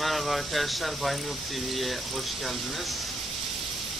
Merhaba arkadaşlar, Binary TV'ye hoş geldiniz.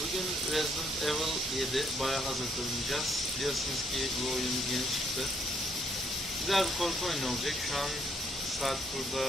Bugün Resident Evil 7 bayağı hazır oynayacağız. Biliyorsunuz ki bu oyun yeni çıktı. Güzel bir korku oyunu olacak. Şu an saat burada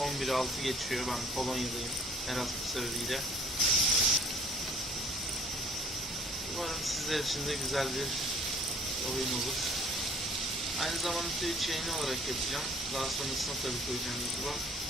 11.06 geçiyor. Ben Polonya'dayım. Erasmus sebebiyle. Umarım sizler için de güzel bir oyun olur. Aynı zamanda Twitch yayını olarak yapacağım. Daha sonrasında tabii koyacağım YouTube'a.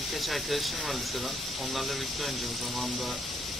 Birkaç arkadaşım var liseden. Onlarla birlikte oynayacağım zamanında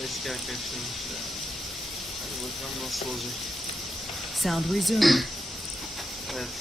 eski arkadaşlarım işte. Hadi bakalım nasıl olacak. Sound resumed. Evet.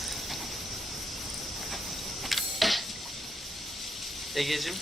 Egecim.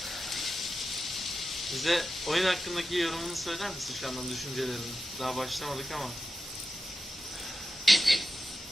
Bize oyun hakkındaki yorumunu söyler misin şu andan düşüncelerini? Daha başlamadık ama.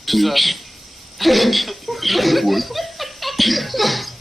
Güzel.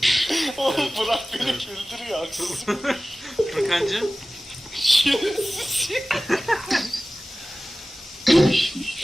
Oğlum bırak beni güldürüyor haksız. Furkancığım.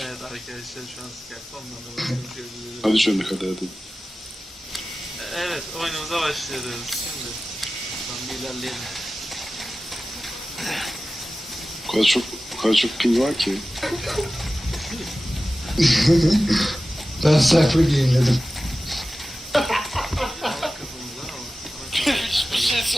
Evet arkadaşlar şu an Skype'da ondan da bakıyorum. Hadi şöyle hadi hadi. Evet oyunumuza başlıyoruz şimdi. Buradan bir ilerleyelim. O kadar çok, o kadar çok ping var ki. Ben sayfa giyinledim. Ama kafamızdan ama.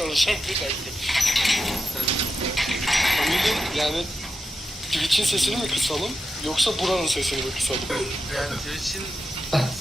Bir dakika. Oyunun yani Twitch'in sesini mi kısalım yoksa buranın sesini mi kısalım? Yani Twitch'in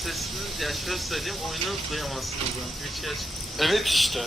sesini ya şöyle söyleyeyim oyunu duyamazsınız ben. Twitch'i açık. Evet işte.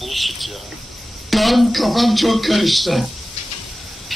Bullshit ya. Şu an kafam çok karıştı.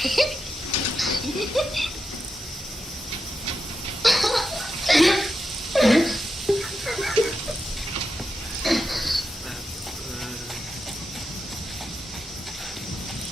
Evet. Ee...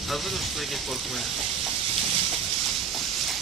Hazır mısın Ege korkmaya?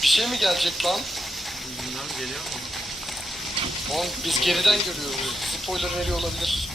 Bir şey mi gelecek lan? Bilmem geliyor mu? Oğlum biz geriden görüyoruz. Spoiler veriyor olabilir.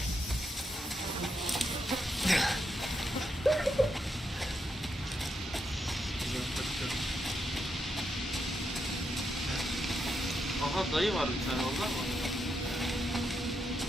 Aha dayı var bir tane orada mı?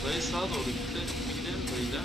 Dayı sağa doğru gitti. Gidelim dayıyla.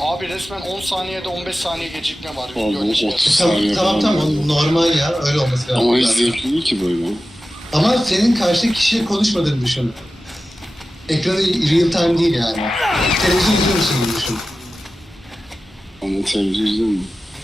Abi resmen 10 saniyede 15 saniye gecikme var. Abi Video içi 30 Tamam saniye tamam, falan tamam o normal ya öyle olması lazım. Ama hiç zevkli değil ki böyle. Ama senin karşıdaki kişiyle konuşmadığını düşün. Ekranı real time değil yani. Televizyon izliyor musun gibi düşün. Ama televizyon izlemiyor.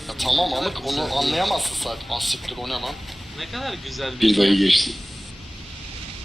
Ya tamam ama onu anlayamazsın zaten. Ah siktir o ne lan? Ne kadar güzel Bir dayı geçti.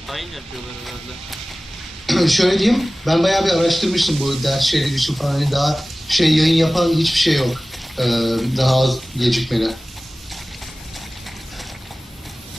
Hain yapıyorlar herhalde. Şöyle diyeyim, ben bayağı bir araştırmıştım bu ders şeyleri için falan. Hani daha şey yayın yapan hiçbir şey yok. Ee, daha az gecikmeli.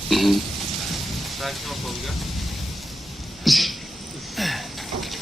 Hı hı. Sakin ol Tolga.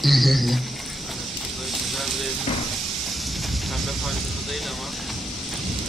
Burada güzel bir evim var. Pembe parçası değil ama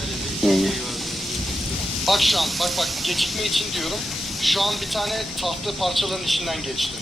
öyle bir Hı. şey var. Bak şu an bak bak gecikme için diyorum. Şu an bir tane tahta parçaların içinden geçti.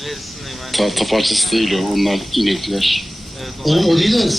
İlerisindeyim ben. Tahta parçası değil o. Onlar inekler. Evet, Oğlum o değil de de.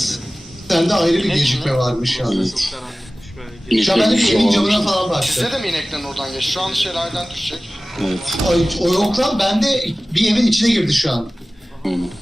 Sende ayrı bir gecikme varmış yani. Evet. An ben de bir Şey evin camına falan Sizde baktım. de mi ineklerin oradan geçti? Şu an şeylerden düşecek. Evet. Ay, o yok lan, bende bir evin içine girdi şu an.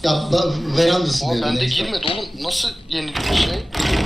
Ya da, verandasında Ama bende girmedi oğlum. Nasıl yeni bir şey?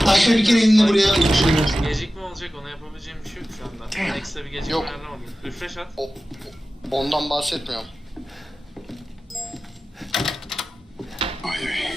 Ayşe bir kere elini buraya düşürüyor. Gecikme olacak ona yapabileceğim bir şey yok şu anda. Ekstra bir gecikme Yok. ayarlamadım. Refresh at. O, ondan bahsetmiyorum. Ay ay.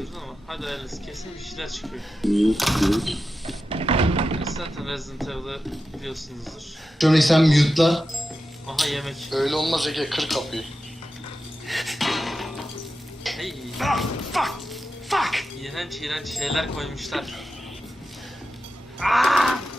Açıyoruz ama hadi hayırlısı kesin bir şeyler çıkıyor. Yani zaten Resident Evil'ı biliyorsunuzdur. Şöyle sen mute'la. Aha yemek. Öyle olmaz Ege kır kapıyı. Hey. İğrenç iğrenç şeyler koymuşlar.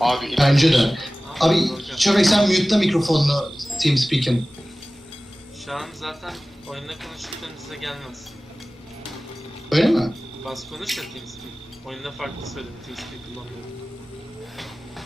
Abi Bence de. Ah, Abi Volkan. Çömek sen mute'la mikrofonunu TeamSpeak'in. Şu an zaten oyunda konuştuklarım size gelmez. Öyle mi? Bas konuş ya TeamSpeak. Oyunda farklı söyledim TeamSpeak kullanıyorum.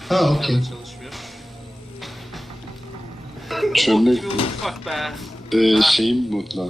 Ha Okay. okey. çalışmıyor. Çömlek Oh, you fuck be. e, şeyim bu lan.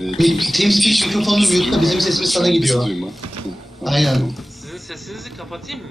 E, Mi- TeamSpeak mikrofonunu mute'la bizim sesimiz sana gidiyor. Duyma. Aynen. Sizin sesinizi kapatayım mı?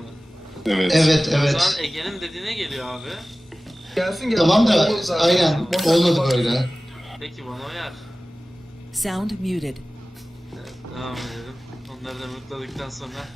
Evet. Evet O evet. zaman Ege'nin dediğine geliyor abi. Gelsin gelsin. Tamam da aynen olmadı böyle. Peki bana uyar. Sound muted. Devam edelim. Onları da mutladıktan sonra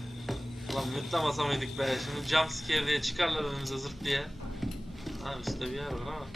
Ulan mutlamasa mıydık be? Şimdi jump scare diye çıkarlar önümüze zırt diye. Ha üstte bir yer var ama.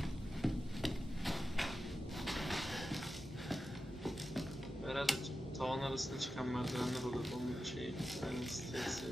Herhalde tavan arasına çıkan merdivenler olur. Onun şeyi. Yani sitesi.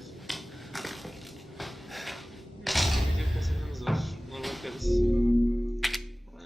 Video kasetimiz var. Buna bakarız.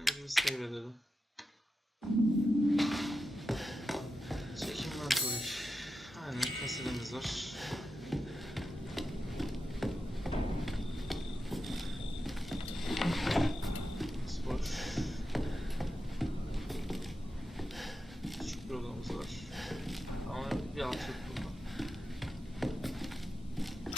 Önce bir save edelim. Çekim inventory. Aynen kasetimiz var. Spor. Küçük bir odamız var. Ama bir alt yok burada.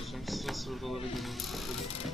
Hocam sıra sıra odalara girmemiz gerekiyor.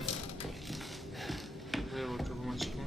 Buraya bakalım açık mı?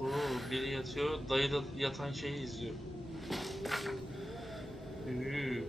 Oo, biri yatıyor, dayı da yatan şeyi izliyor. Üü.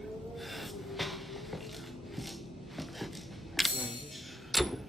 Neymiş?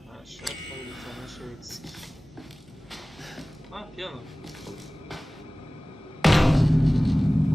Ha, şartlar bir tane şey eksik. Ha, piyano.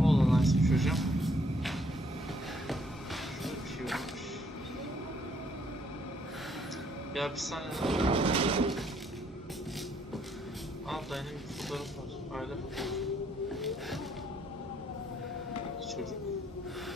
O da nice'miş hocam. Şurada bir şey varmış. Bir hapishane Aa dayının fotoğrafı var. Aile fotoğrafı.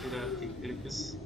Biri erkek, biri kız.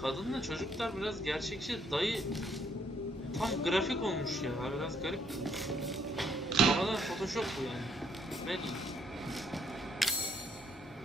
Kadınla çocuklar biraz gerçekçi. Dayı tam grafik olmuş ya. Biraz garip. Tamamen photoshop bu yani. Belki.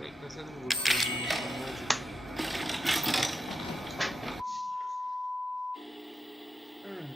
Beklesene bu kadını bakalım ne olacak. Hmm.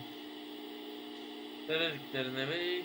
Bey.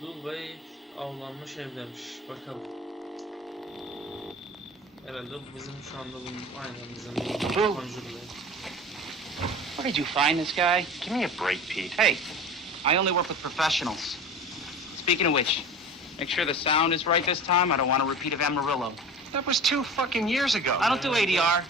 Dulbey avlanmış evlenmiş. Bakalım. Herhalde bizim şu anda aynen bizim Where did you find this guy? Give me a break, Pete. Hey, I only work with professionals. Speaking of which, make sure the sound is right this time. I don't want a repeat of Amarillo. That was two fucking years ago. I don't do ADR.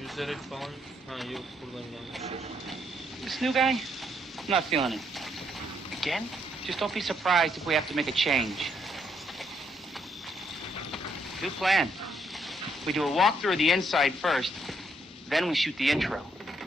Yüzerek falan. Ha yok buradan gelmişler. This new guy, I'm not feeling it. Again? Just don't be surprised if we have to make a change. Good plan. We do a walkthrough of the inside first, then we shoot the intro.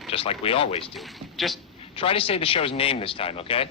Just like we always do. Just try to say the show's name this time, okay?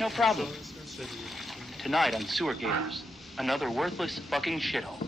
No problem. Sonra ismini söyleyecektim. Tonight on Sewer Gators, another worthless fucking shithole.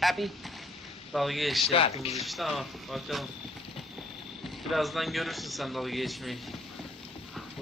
Happy? Dalga geçti Static. yaptığımız işte ama bakalım. Birazdan görürsün sen dalga geçmeyi.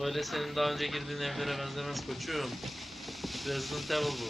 Böyle senin daha önce girdiğin evlere benzemez koçum. Resident Evil bu.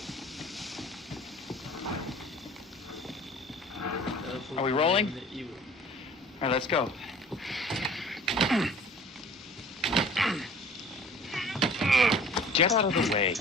Are we rolling? Evil. All right, let's go. Get out of the way.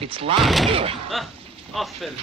It's locked. Hah, aferin.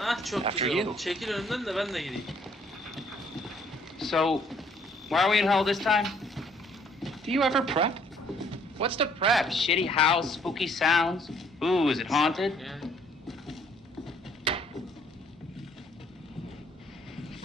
Ah çok After güzel you. Çekil önünden de ben de gireyim. So, why are we in hell this time? Do you ever prep? What's the prep? Shitty house, spooky sounds? Ooh, is it haunted? Yani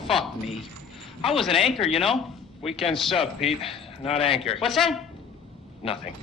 Fuck me. I was an anchor, you know? Weekend sub, Pete. Not anchor. What's that? Nothing.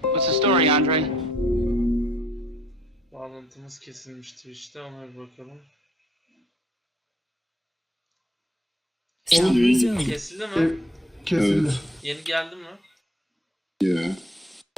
What's the story, Andre? bağlantımız kesilmiş Twitch'te ona bir bakalım. Resumed. Kesildi mi? Evet. Kesildi. Evet. Yeni geldi mi? Ya.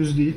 Düz değil.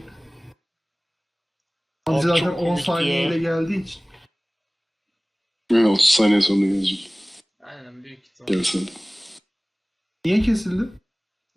Abi Abi zaten çok 10 komik saniyeyle geldiği için. Ben 30 saniye sonra gelecek. Aynen büyük ihtimal. Gelsene. Niye kesildi?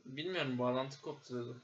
Bilmiyorum bağlantı koptu dedi.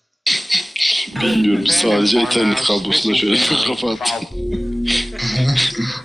Bilmiyorum. Sadece ethernet kablosuna şöyle bir kafa attım.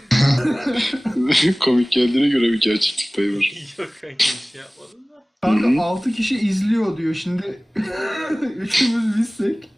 Komik geldiğine göre bir gerçeklik payı var. Yok kanka bir şey yapmadım da. Kanka Hı hı. 6 kişi izliyor diyor şimdi. Üçümüz bizsek.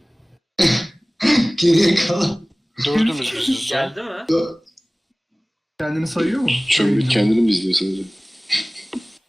Geriye kalan. Dördümüz biziz. Geldi mi? Kendini sayıyor mu? Çömlek kendini mi izliyor sadece?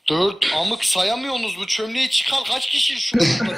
Dört amık sayamıyorsunuz bu çömleği çıkar kaç kişi şu anda?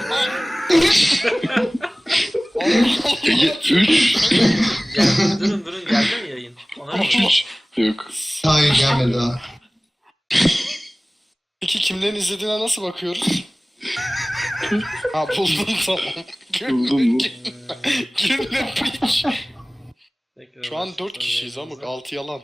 Allah Allah. Peki 3 Geldi. durun durun geldi mi? Ona 3 yok. Hayır gelmedi daha. Peki kimlerin izlediğine nasıl bakıyoruz? ha buldum tamam. Buldun mu? Gülme piç. Şu an başlıktan 4 kişiyiz ama yayınımıza. 6 yalan.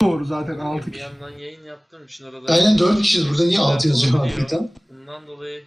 Doğru zaten 6 Bir kişi. yandan yayın yaptığım için arada... Aynen 4 kişiyiz. Burada niye 6 yazıyor hakikaten? Bundan dolayı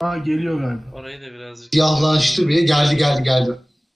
Aa geliyor galiba. orayı da birazcık... Siyahlaştı bile. Geldi geldi geldi.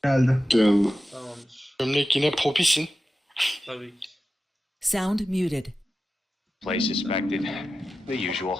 Geldi. Geldi. Tamamdır. Gömlek yine popisin. Tabii ki. Sound muted. Place suspected. The usual.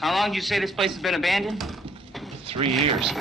How long did you say this place has been abandoned? Three years.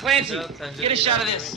Clancy, get a shot of this.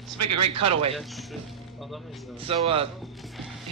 Let's make a great cutaway. So, uh,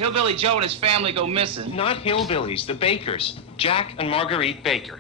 Hillbilly Joe and his family go missing. Not hillbillies, the Bakers. Jack and Marguerite Baker.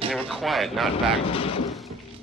They were quiet, not backward.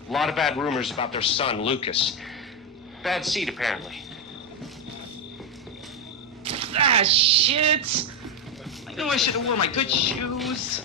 A lot of bad rumors about their son, Lucas. Bad seed, apparently. Ah, shit! I knew I should have worn my good shoes.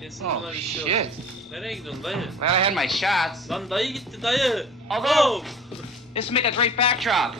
Kesin Oh, buna bir şey shit. oldu. Nereye gidiyorsun dayı? Glad I had my shots. Lan dayı gitti dayı. Although, Oh! this would make a great backdrop.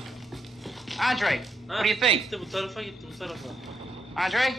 Andre, Ha, what do you think? Gitti bu tarafa gitti bu tarafa. Andre?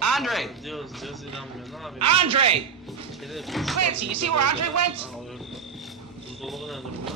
Andre! Diyoruz diyoruz inanmıyor. Ne yapayım? Andre! Clancy, you see where Andre went? Aa, o yok. Buzdolabı ne durumda?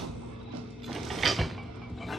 Ha,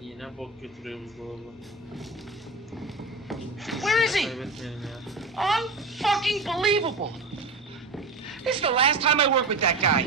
yine bok götürüyor buzdolabı. Where is he? Unfucking believable! This is the last time I work with that guy.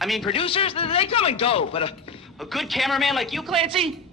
I mean, producers, they come and go, but a, a good cameraman like you, Clancy,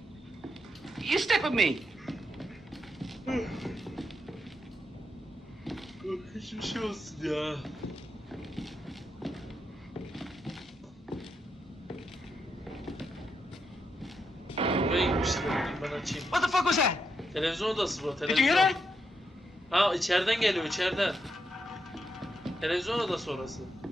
you stick with me. Şey olsun ya. Buraya gitmişler. Ben açayım. What the fuck was that? Televizyon odası bu. Did you Televizyon. hear that? Ha içeriden geliyor içeriden. Televizyon odası orası.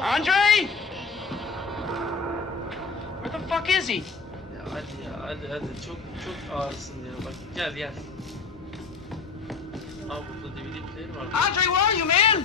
Andre? Where the fuck is he? Hadi ya hadi hadi çok çok ağırsın ya bak gel gel. Aa burada DVD player var. Andre, where are you, man?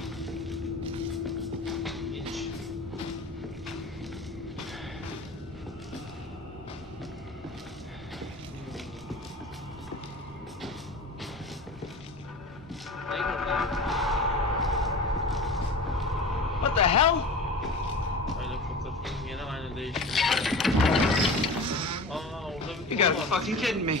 You gotta be fucking kidding me.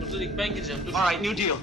Dur dur ilk ben gireceğim dur. All right, new deal.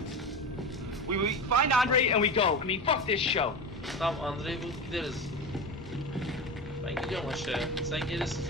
We, we find Andre and we go. I mean, fuck this show. Tamam Andrei'yi bulup gideriz. Ben gidiyorum aşağıya. Sen gelirsin.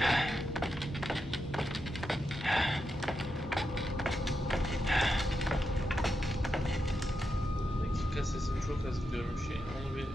Dakika sesimi çok az gidiyorum şey. Onu bir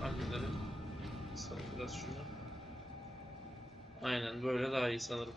halledelim. Sal biraz şunu. Aynen böyle daha iyi sanırım.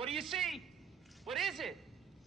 What do you see? What is it?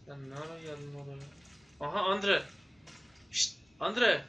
Sen ne ara geldin oraya? Aha Andre. Şşt Andre.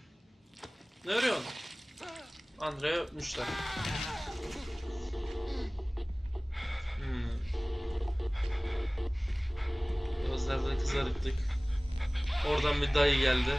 Ne arıyorsun? Andre'yi öpmüşler. Hmm. Gözlerden kızarıklık. Oradan bir dayı geldi.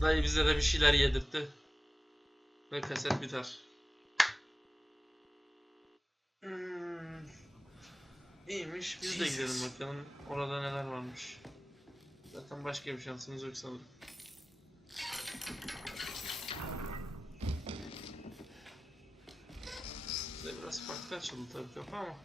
Dayı bize de bir şeyler yedirtti. Ve kaset biter. İyiymiş. Biz de gidelim bakalım. Orada neler varmış. Zaten başka bir şansımız yok sanırım. Size biraz farklı açıldı tabii kafa ama.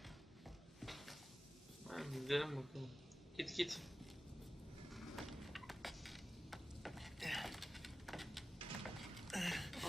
Hadi gidelim bakalım. Git git.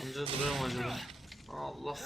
Amca duruyor mu acaba? Allah.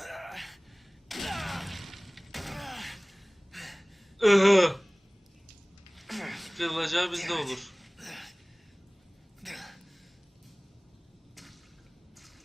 Kırılacağı bizde olur.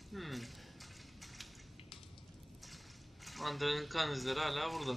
Hmm. Andre'nin kan izleri hala burada.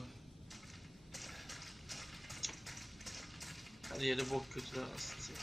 Her yeri bok götürüyor aslında.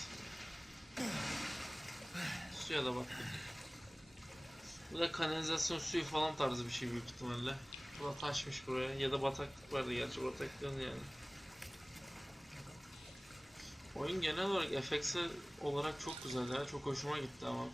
Suya da baktık. Bu da kanalizasyon suyu falan tarzı bir şey büyük ihtimalle. Bu da taşmış buraya ya da bataklık vardı gerçi bataklığın yani. Oyun genel olarak FX olarak çok güzel ya. Çok hoşuma gitti ama.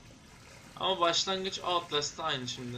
Ama başlangıç Outlast'ta aynı şimdi.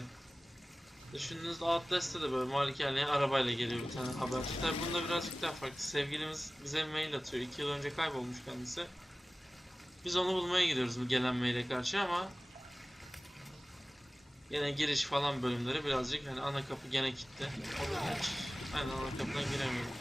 Düşündüğünüzde Outlast'ta da böyle malikaneye arabayla geliyor bir tane haber. Tabi bunda birazcık daha farklı. Sevgilimiz bize mail atıyor. 2 yıl önce kaybolmuş kendisi. Biz onu bulmaya gidiyoruz bu gelen maile karşı ama Yine giriş falan bölümleri birazcık hani ana kapı gene kilitli. Aynen ana kapıdan giremiyorum.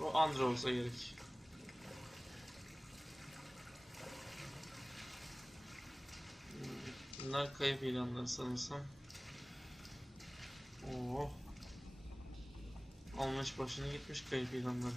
O Andra olsa gerek. Bunlar kayıp ilanları sanırsam. Oo. Almış başını gitmiş kayıp ilanları.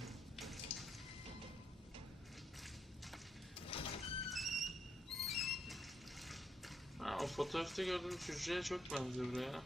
Ha, o fotoğrafta gördüğüm çocuğa çok benziyor buraya.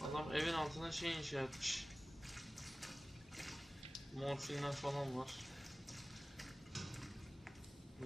Adam evin altına şey inşa etmiş. Morfinler falan var.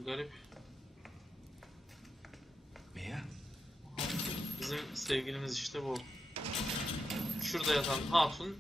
Garip. Bizim sevgilimiz işte bu. Şurada yatan hatun.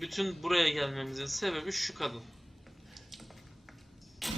Bütün buraya gelmemizin sebebi şu kadın.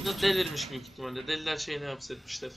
Bu da delirmiş büyük ihtimalle. Deliler şeyini hapsetmişler.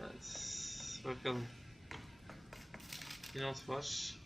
Evet. Bakalım. Bir not var.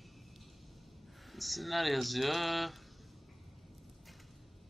İsimler yazıyor.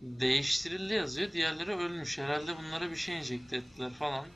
Değiştirildi yazıyor. Diğerleri ölmüş. Herhalde bunlara bir şey enjekte ettiler falan.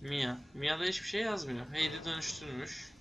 Mia. Mia'da hiçbir şey yazmıyor. Heidi dönüştürmüş.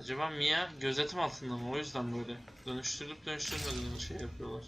Acaba Mia gözetim altında mı? O yüzden böyle dönüştürüp dönüştürmediğini şey yapıyorlar.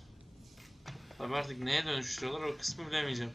Tabi artık neye dönüştürüyorlar o kısmı bilemeyeceğim.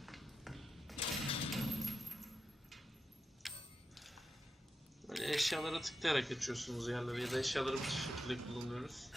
Böyle eşyalara tıklayarak açıyorsunuz yerleri ya da eşyaları bu şekilde kullanıyoruz.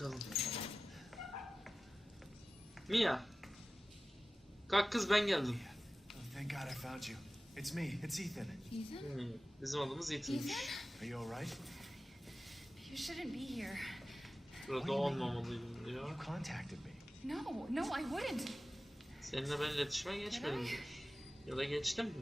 Bakalım. Mia. Kalk kız ben geldim. Thank God I found you. It's me. It's Ethan. Ethan? Hmm, Bizim adımız Ethan'mış. Ethan? Are you alright? You shouldn't be here. Burada olmamalıydım diyor. You contacted me. No, no, I wouldn't. Seninle ben iletişime geçmedim. Ya da geçtim mi?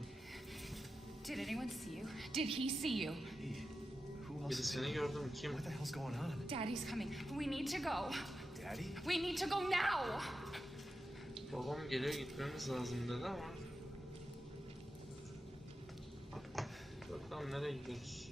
Did anyone see you? Did he see you? Else Biri seni gördüm kim? What the hell's going on? Daddy's coming. We need to go. Daddy? We need to go now. Babam geliyor gitmemiz lazım dedi ama. Bakalım nereye gidiyoruz?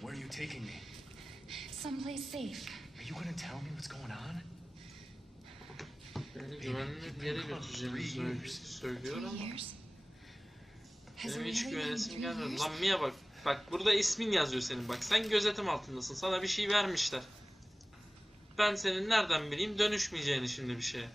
Where are you taking me? Someplace safe. Are you gonna tell me what's going on? Beni güvenli bir yere götüreceğini söylüyor Three ama years? Has it benim hiç güvenesim gelmedi. Lan Mia bak. Bak burada ismin yazıyor senin bak. Sen gözetim altındasın. Sana bir şey vermişler. Ben senin nereden bileyim dönüşmeyeceğini şimdi bir şeye.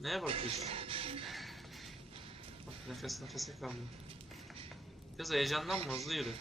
Neye bakıyorsun? Bak nefes nefese kaldım. Kız heyecanlanma hızlı yürü.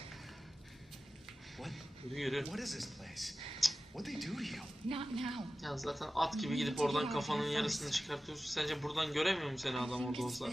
What? Yürü yürü. What is this place? What they do to you? Not now. Ya zaten at gibi gidip oradan kafanın yarısını çıkartıyorsun. Sence buradan göremiyor mu seni adam orada olsa?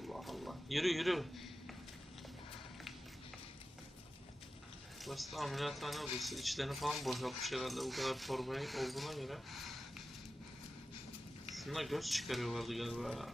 Allah Allah. Yürü yürü. Burası da ameliyathane odası. İçlerini falan boşaltmış herhalde bu kadar torbayı olduğuna göre. Şuna göz çıkarıyorlardı galiba ya.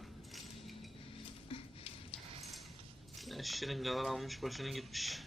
Ya şırıngalar almış başını gitmiş.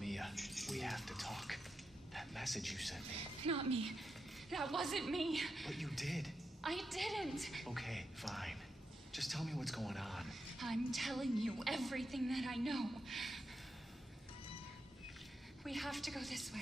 Mia, we have to talk. That message you sent me. Not me. That wasn't me. But you did. I didn't. Okay, fine. Just tell me what's going on. I'm telling you everything that I know. We have to go this way.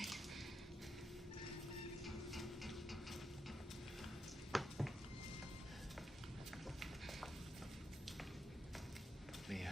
Mia,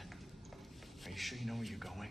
are you sure you know where you're going?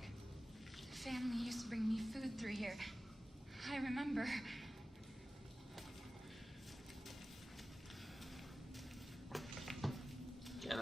Family used to bring me food through here. I remember.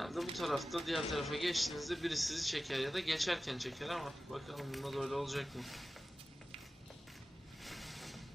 Genelde bu tarafta diğer tarafa geçtiğinizde biri sizi çeker ya da geçerken çeker ama bakalım bunda da öyle olacak mı?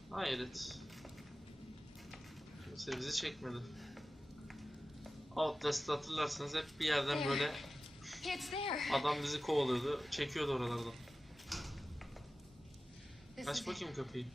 Hayret. Kimse bizi çekmedi. Outlast'ı hatırlarsanız hep bir yerden böyle adam bizi kovalıyordu. Çekiyordu oralardan. Aç bakayım kapıyı.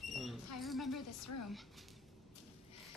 Hmm. I remember this room.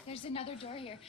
There's another door here.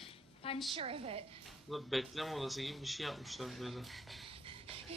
I'm sure of it. Burada bekleme odası gibi bir şey yapmışlar böyle.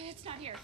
It's not here.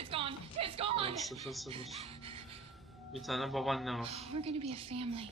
It's gone. It's gone. Sıfır sıfır. Bir tane babaanne var. We're gonna be a family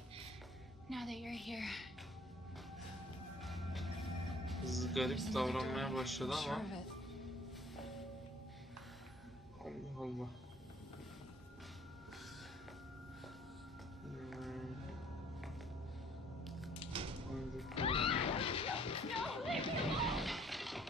now that you're here. Kız garip davranmaya başladı ama. Allah Allah.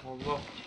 Hangi- Allah.